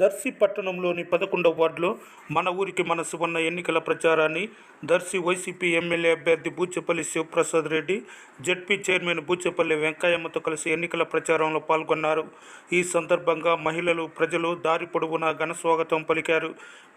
దర్శి పట్టణంలోని పదకొండవ వార్డులో మన ఊరికి మనసు ఉన్న ఎన్నికల ప్రచారాన్ని దర్శి వైసీపీ ఎమ్మెల్యే అభ్యర్థి బూచెపల్లి శివప్రసాద్ రెడ్డి జడ్పీ చైర్మన్ బూచెపల్లి వెంకయ్యమ్మతో కలిసి ఎన్నికల ప్రచారంలో పాల్గొన్నారు. ఈ సందర్భంగా మహిళలు ప్రజలు దారి పొడవునా ఘన స్వాగతం పలికారు.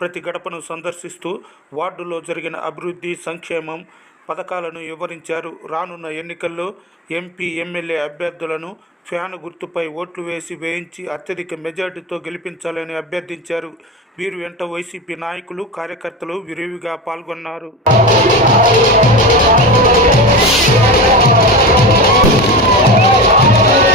ప్రతి గడపను సందర్శిస్తూ వార్డులో జరిగిన అభివృద్ధి సంక్షేమం పథకాలను వివరించారు. రానున్న ఎన్నికల్లో ఎంపీ ఎమ్మెల్యే అభ్యర్థులను ఫ్యాన్ గుర్తుపై ఓట్లు వేసి వేయించి అత్యధిక మెజార్టీతో గెలిపించాలని అభ్యర్థించారు. వీరు వెంట వైసీపీ నాయకులు కార్యకర్తలు విరివిగా పాల్గొన్నారు.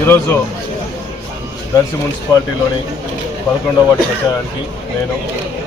ఈరోజు దర్శి మున్సిపాలిటీలోని పదకొండవ వార్డు ప్రచారానికి నేను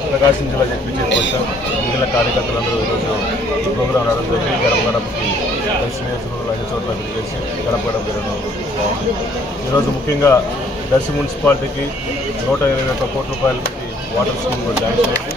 ప్రకాశం జిల్లా చెప్పి చైర్పర్సన్ మిగిలిన కార్యకర్తలందరూ ఈరోజు ఈ ప్రోగ్రాం రావడం జరిగింది. గడప గడపకి దర్శి నియోజకవర్గంలో అన్ని చోట్ల తిరిగేసి గడప గడప తిరగడం ఈరోజు ముఖ్యంగా దర్శి మున్సిపాలిటీకి నూట ఇరవై ఒక్క కోట్ల రూపాయలకి వాటర్ స్కీమ్ జాయిన్ చేసి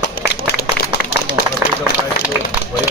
నాయకులు వైఎస్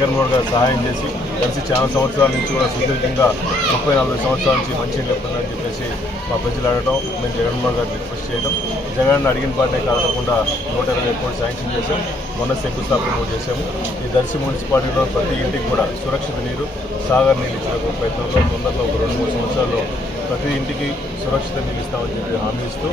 జగన్మోహన్ గారు సహాయం చేసి కలిసి చాలా సంవత్సరాల నుంచి కూడా సుదీర్ఘంగా ముప్పై నలభై సంవత్సరాల నుంచి మంచి లేకుందని చెప్పేసి మా ప్రజలు అడగడం మేము జగన్మోహన్ గారిని రిక్వెస్ట్ చేయడం జగన్ అడిగిన పాటనే కాకుండా నూట ఇరవై కోట్లు శాంక్షన్ చేశాం. మొన్న శంకుస్థాపన కూడా చేశాము. ఈ దర్శి మున్సిపాలిటీలో ప్రతి ఇంటికి కూడా సురక్షిత నీరు సాగర్ నీళ్ళు ఇచ్చిన ప్రయత్నంలో తొందరలో ఒక రెండు మూడు సంవత్సరాల్లో ప్రతి ఇంటికి సురక్షిత నీళ్ళు ఇస్తామని చెప్పి హామీ ఇస్తూ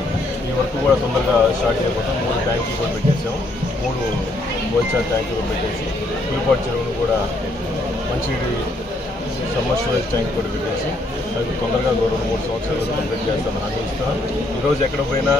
ఈ వర్క్ కూడా తొందరగా స్టార్ట్ చేయబోతాం మూడు ట్యాంకులు కూడా పెట్టేసాము మూడు బోల్చార్ ట్యాంకులు పెట్టేసి పులిపాటు చెరువును కూడా మంచినీటి సమ్మర్ ట్యాంక్ కూడా పెట్టేసి అది తొందరగా ఒక రెండు మూడు సంవత్సరాలు కంప్లీట్ చేస్తామని హామీ ఈరోజు ఎక్కడ పోయినా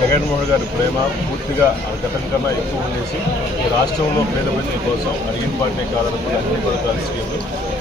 జగన్మోహన్ గారి ప్రేమ పూర్తిగా గతం కన్నా ఎక్కువ ఉండేసి ఈ రాష్ట్రంలో పేద ప్రజల కోసం అడిగిన పార్టీ కాదనకుండా అన్ని పథకాల స్కీములు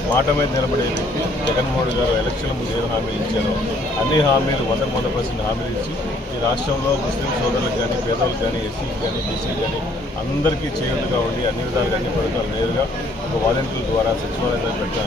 మాట మీద నిలబడే వ్యక్తి జగన్మోహన్ గారు ఎలక్షన్ ముందు ఏం హామీలు ఇచ్చారో అన్ని హామీలు వందకు వంద పర్సెంట్ హామీలు ఇచ్చి ఈ రాష్ట్రంలో ముస్లిం సోదరులకు కానీ పేదలకు కానీ ఎస్సీకి కానీ బీసీకి కానీ అందరికీ చేయుడుగా ఉండి అన్ని విధాలుగా అన్ని పథకాలు నేరుగా ఒక వాలంటీర్ల ద్వారా సచివాలయంలో పెట్టిన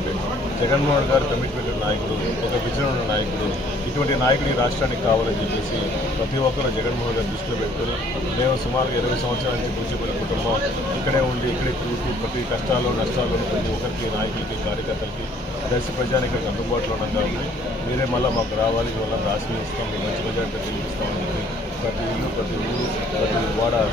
అందిస్తున్నారంటే జగన్మోహన్ గారు కమిట్మెంట్ నాయకుడు ఒక విజన్ ఉన్న నాయకుడు ఇటువంటి నాయకుడు ఈ రాష్ట్రానికి కావాలని చెప్పేసి ప్రతి ఒక్కరూ జగన్మోహన్ గారు దృష్టిలో పెట్టుకుని మేము సుమారుగా ఇరవై సంవత్సరాల నుంచి కూర్చోబడి కుటుంబం ఇక్కడే ఉండి ఇక్కడే తిరుగుతూ ప్రతి కష్టాల్లో నష్టాల్లో ప్రతి ఒక్కరికి నాయకులకి కార్యకర్తలకి దర్శి ప్రజానికి అందుబాటులో ఉన్నాం కాబట్టి మీరే మళ్ళీ మాకు రావాలి మీ వల్ల ఆశీర్వదిస్తాం మంచి ప్రజానికి తెలియజేస్తామని చెప్పి ప్రతి ఇల్లు ప్రతి ఊరు ప్రతి వాడ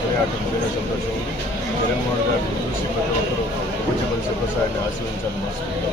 పోరాటం వేరే సంతోషం ఉంది. జగన్మోహన్ గారిని చూసి ప్రతి ఒక్కరూ మంచి పరిస్థితి ప్రసాదాన్ని ఆశీర్వదించాలని మనస్ఫూర్తిగా